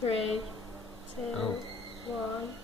three, two, Oh. one.